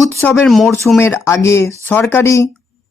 উৎসবের মরশুমের আগে সরকারি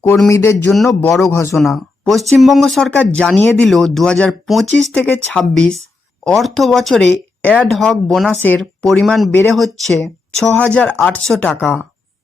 কর্মীদের জন্য বড় ঘোষণা। পশ্চিমবঙ্গ সরকার জানিয়ে দিল দু হাজার পঁচিশ থেকে ২৬ অর্থ বছরে অ্যাড হক বোনাসের পরিমাণ বেড়ে হচ্ছে ছ টাকা।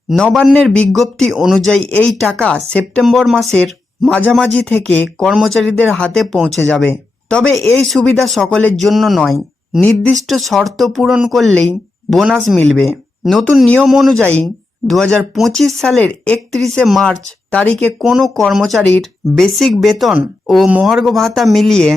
নবান্নের বিজ্ঞপ্তি অনুযায়ী এই টাকা সেপ্টেম্বর মাসের মাঝামাঝি থেকে কর্মচারীদের হাতে পৌঁছে যাবে। তবে এই সুবিধা সকলের জন্য নয়, নির্দিষ্ট শর্ত পূরণ করলেই বোনাস মিলবে। নতুন নিয়ম অনুযায়ী দু হাজার পঁচিশ সালের একত্রিশে মার্চ তারিখে কোনো কর্মচারীর বেসিক বেতন ও মহার্ঘ ভাতা মিলিয়ে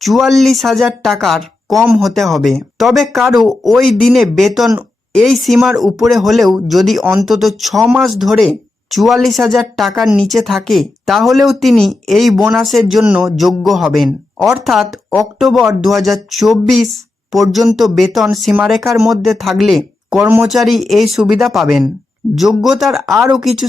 চুয়াল্লিশ হাজার টাকার কম হতে হবে। তবে কারও ওই দিনে বেতন এই সীমার উপরে হলেও যদি অন্তত ছ মাস ধরে চুয়াল্লিশ হাজার টাকার নিচে থাকে, তাহলেও তিনি এই বোনাসের জন্য যোগ্য হবেন। অর্থাৎ অক্টোবর দু হাজার চব্বিশ পর্যন্ত বেতন সীমারেখার মধ্যে থাকলে কর্মচারী এই সুবিধা পাবেন। যোগ্যতার আরও কিছু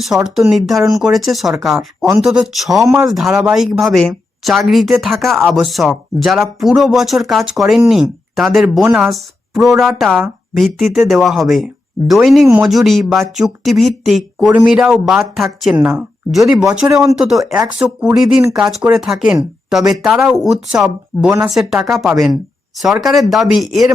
শর্ত নির্ধারণ করেছে সরকার। অন্তত ছ মাস ধারাবাহিকভাবে চাকরিতে থাকা আবশ্যক। যারা পুরো বছর কাজ করেননি, তাদের বোনাস প্রোরাটা ভিত্তিতে দেওয়া হবে। দৈনিক মজুরি বা চুক্তিভিত্তিক কর্মীরাও বাদ থাকছেন না। যদি বছরে অন্তত একশো কুড়ি দিন কাজ করে থাকেন, তবে তারাও উৎসব বোনাসের টাকা পাবেন। সরকারের দাবি এর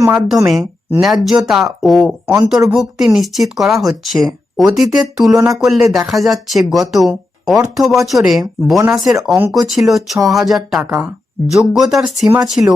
মাধ্যমে ন্যায্যতা ও অন্তর্ভুক্তি নিশ্চিত করা হচ্ছে। অতীতের তুলনা করলে দেখা যাচ্ছে গত অর্থ বছরে বোনাসের অঙ্ক ছিল ছ হাজার টাকা, যোগ্যতার সীমা ছিল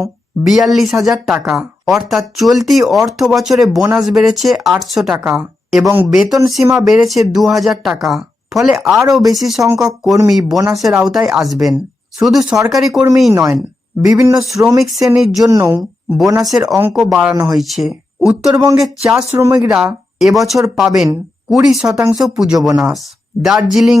বিয়াল্লিশ হাজার টাকা। অর্থাৎ চলতি অর্থ বছরে বোনাস বেড়েছে আটশো টাকা এবং বেতন সীমা বেড়েছে দু হাজার টাকা। ফলে আরও বেশি সংখ্যক কর্মী বোনাসের আওতায় আসবেন। শুধু সরকারি কর্মীই নয় বিভিন্ন শ্রমিক শ্রেণির জন্যও বোনাসের অঙ্ক বাড়ানো হয়েছে। উত্তরবঙ্গের চা শ্রমিকরা এবছর পাবেন কুড়ি শতাংশ পুজো বোনাস। দার্জিলিং,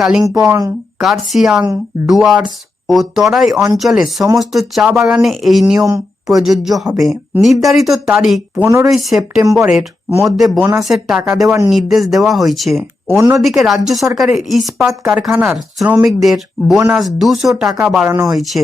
কালিম্পং, কার্শিয়াং, ডুয়ার্স ও তরাই অঞ্চলে সমস্ত চা বাগানে এই নিয়ম প্রযোজ্য হবে। নির্ধারিত তারিখ পনেরোই সেপ্টেম্বরের মধ্যে বোনাসের টাকা দেওয়ার নির্দেশ দেওয়া হয়েছে। অন্যদিকে রাজ্য সরকারের ইস্পাত কারখানার শ্রমিকদের বোনাস দুশো টাকা বাড়ানো হয়েছে।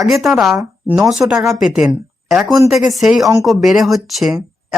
আগে তারা নশো টাকা পেতেন, এখন থেকে সেই অঙ্ক বেড়ে হচ্ছে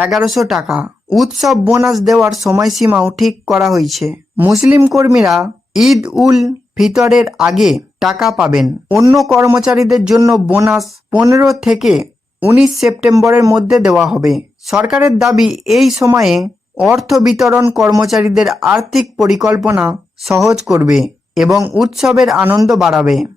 এগারোশো টাকা। উৎসব বোনাস দেওয়ার সময়সীমাও ঠিক করা হয়েছে। মুসলিম কর্মীরা ঈদ উল ফিতরের আগে টাকা পাবেন। অন্য কর্মচারীদের জন্য বোনাস পনেরো থেকে উনিশ সেপ্টেম্বরের মধ্যে দেওয়া হবে। সরকারের দাবি, এই সময়ে অর্থ বিতরণ কর্মচারীদের আর্থিক পরিকল্পনা সহজ করবে এবং উৎসবের আনন্দ বাড়াবে।